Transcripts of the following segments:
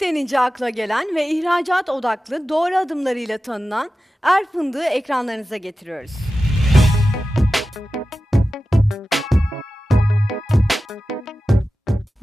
Fındık denince akla gelen ve ihracat odaklı doğru adımlarıyla tanınan Er Fındığı ekranlarınıza getiriyoruz.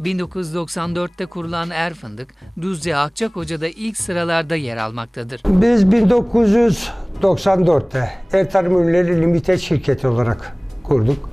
...1994'te kurulan Erfındık, Düzce Akçakoca'da ilk sıralarda yer almaktadır. Biz 1994'te Ev Tarım Ürünleri Limited şirketi olarak kurduk.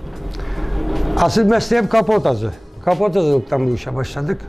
Asıl mesleğim kapotacı. Kapotacılıktan bu işe başladık.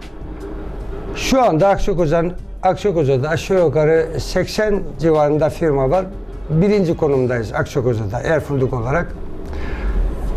Şu anda Akçakoca'nın Akçakoca'da aşağı yukarı 80 civarında firma var. Birinci konumdayız Akçakoca'da Erfunduk olarak.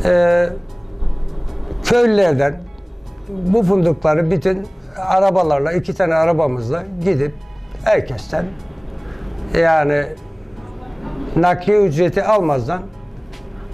Ee, köylülerden bu fındıkları bütün arabalarla, iki tane arabamızla gidip herkesten yani nakliye ücreti almazdan,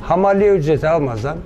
hamaliye ücreti almazdan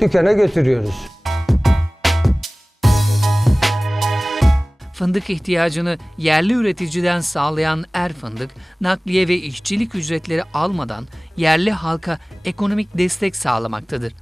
dükkana götürüyoruz. Fındık ihtiyacını yerli üreticiden sağlayan Erfındık, nakliye ve işçilik ücretleri almadan yerli halka ekonomik destek sağlamaktadır.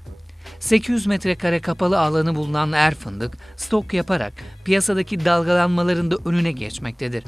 800 metrekare kapalı alanı bulunan Erfındık, stok yaparak piyasadaki dalgalanmaların da önüne geçmektedir.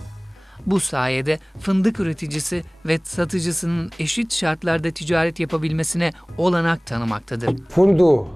Bu sayede fındık üreticisi ve satıcısının eşit şartlarda ticaret yapabilmesine olanak tanımaktadır. Funduğu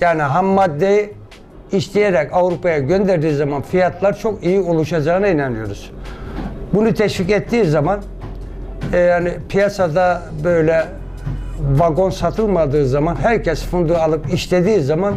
yani ham maddeyi işleyerek Avrupa'ya gönderdiği zaman fiyatlar çok iyi oluşacağına inanıyoruz. Bunu teşvik ettiği zaman e, yani piyasada böyle vagon satılmadığı zaman herkes fındığı alıp işlediği zaman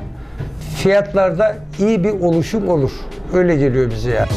fiyatlarda iyi bir oluşum olur. Öyle geliyor bize yani.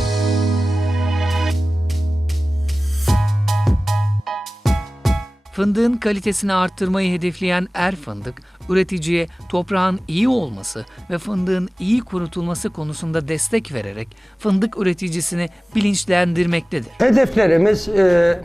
Fındığın kalitesini arttırmayı hedefleyen Er Fındık, üreticiye toprağın iyi olması ve fındığın iyi kurutulması konusunda destek vererek fındık üreticisini bilinçlendirmektedir. Hedeflerimiz e,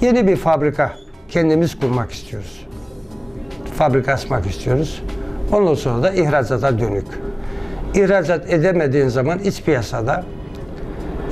yeni bir fabrika kendimiz kurmak istiyoruz. Fabrika açmak istiyoruz. Ondan sonra da ihracata dönük. İhracat edemediğin zaman iç piyasada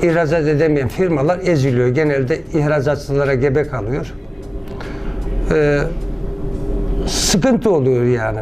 ihracat edemeyen firmalar eziliyor. Genelde ihracatçılara gebe kalıyor. E, sıkıntı oluyor yani.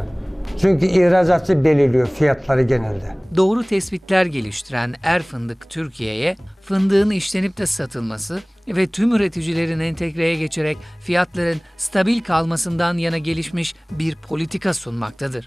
Çünkü ihracatçı belirliyor fiyatları genelde. Doğru tespitler geliştiren Er Fındık Türkiye'ye fındığın işlenip de satılması ve tüm üreticilerin entegreye geçerek fiyatların stabil kalmasından yana gelişmiş bir politika sunmaktadır.